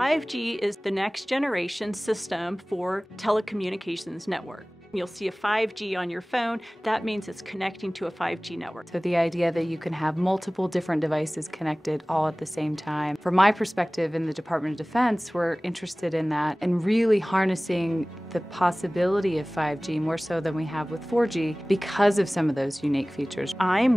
5G is the next generation system for telecommunications network. You'll see a 5G on your phone. That means it's connecting to a 5G network. So the idea that you can have multiple different devices connected all at the same time. From my perspective in the Department of Defense, we're interested in that and really harnessing the possibility of 5G more so than we have with 4G because of some of those unique features. I'm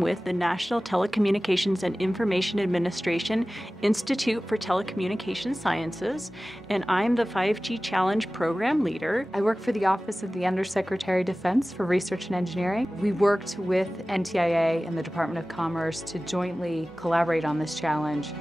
with the National Telecommunications and Information Administration Institute for Telecommunication Sciences, and I'm the 5G Challenge Program Leader. I work for the Office of the Undersecretary of Defense for Research and Engineering. We worked with NTIA and the Department of Commerce to jointly collaborate on this challenge.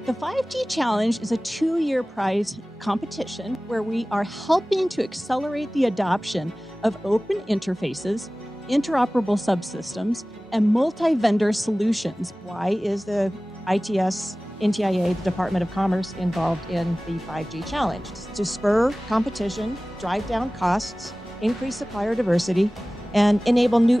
The 5G Challenge is a two year prize competition where we are helping to accelerate the adoption of open interfaces, interoperable subsystems, and multi vendor solutions. Why is the ITS, NTIA, the Department of Commerce involved in the 5G Challenge? To spur competition, drive down costs, increase supplier diversity, and enable new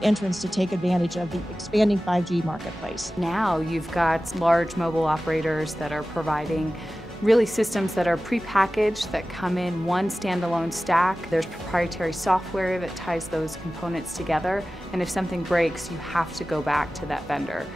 entrants to take advantage of the expanding 5G marketplace. Now you've got large mobile operators that are providing really systems that are prepackaged that come in one standalone stack. There's proprietary software that ties those components together and if something breaks you have to go back to that vendor.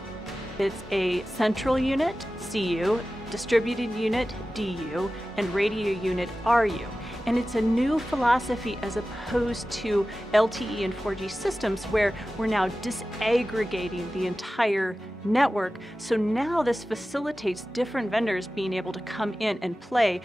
It's a central unit, CU, distributed unit, DU, and radio unit, RU. And it's a new philosophy as opposed to LTE and 4G systems where we're now disaggregating the entire network. So now this facilitates different vendors being able to come in and play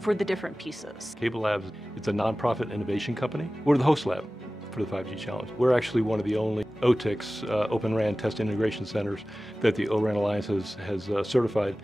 for the different pieces. CableLabs, it's a nonprofit innovation company. We're the host lab for the 5G Challenge. We're actually one of the only OTICs, uh, Open RAN Test Integration Centers, that the ORAN Alliance has, has uh, certified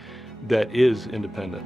that is independent.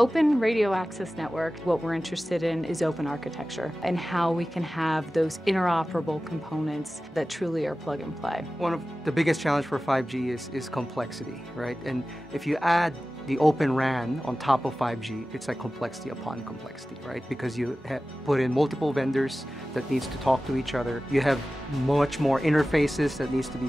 Open Radio Access Network, what we're interested in is open architecture and how we can have those interoperable components that truly are plug and play. One of the biggest challenge for 5G is, is complexity, right? And if you add the Open RAN on top of 5G, it's like complexity upon complexity, right? Because you put in multiple vendors that needs to talk to each other. You have much more interfaces that needs to be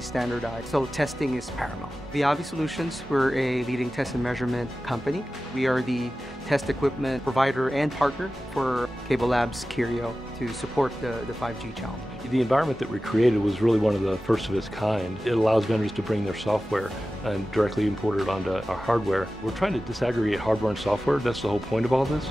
standardized. So testing is paramount. The Viavi Solutions, we're a leading test and measurement company. We are the test equipment provider and partner for CableLabs Kyrio to support the, the 5G challenge. The environment that we created was really one of the first of its kind. It allows vendors to bring their software and directly import it onto our hardware. We're trying to disaggregate hardware and software. That's the whole point of all this.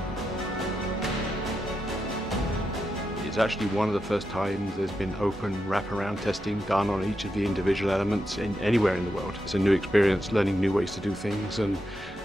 It's actually one of the first times there's been open wraparound testing done on each of the individual elements in, anywhere in the world. It's a new experience, learning new ways to do things, and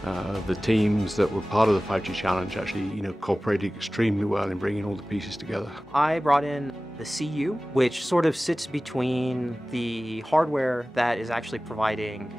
uh, the teams that were part of the 5G Challenge actually, you know, cooperated extremely well in bringing all the pieces together. I brought in the CU, which sort of sits between the hardware that is actually providing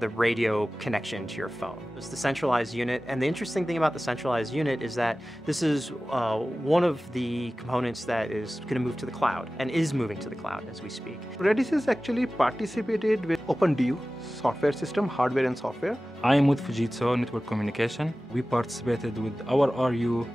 the radio connection to your phone. It's the centralized unit, and the interesting thing about the centralized unit is that this is uh, one of the components that is going to move to the cloud, and is moving to the cloud as we speak. Radisys has actually participated with OpenDU software system, hardware and software. I am with Fujitsu Network Communication. We participated with our RU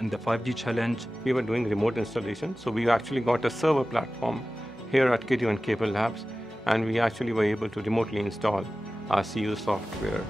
in the 5G challenge. We were doing remote installation, so we actually got a server platform here at KTU and Cable Labs, and we actually were able to remotely install our CU software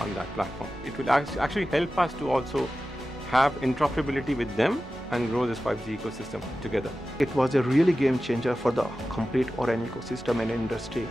on that platform. It will actually help us to also have interoperability with them and grow this 5G ecosystem together. It was a really game changer for the complete ORAN ecosystem and industry.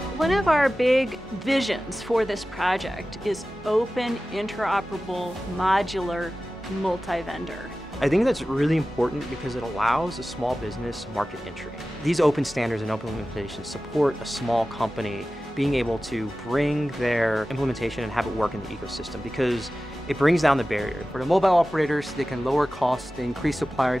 One of our big visions for this project is open, interoperable, modular, multi-vendor. I think that's really important because it allows a small business market entry. These open standards and open implementations support a small company being able to bring their implementation and have it work in the ecosystem because it brings down the barrier. For the mobile operators, they can lower costs, they increase supplier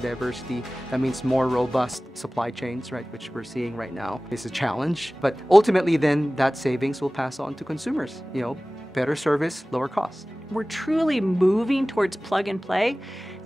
diversity. That means more robust supply chains, right, which we're seeing right now. is a challenge, but ultimately then that savings will pass on to consumers. You know, better service, lower costs. We're truly moving towards plug and play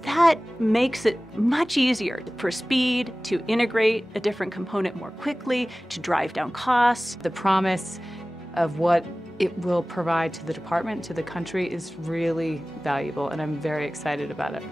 that makes it much easier for speed, to integrate a different component more quickly, to drive down costs. The promise of what it will provide to the department, to the country, is really valuable, and I'm very excited about it.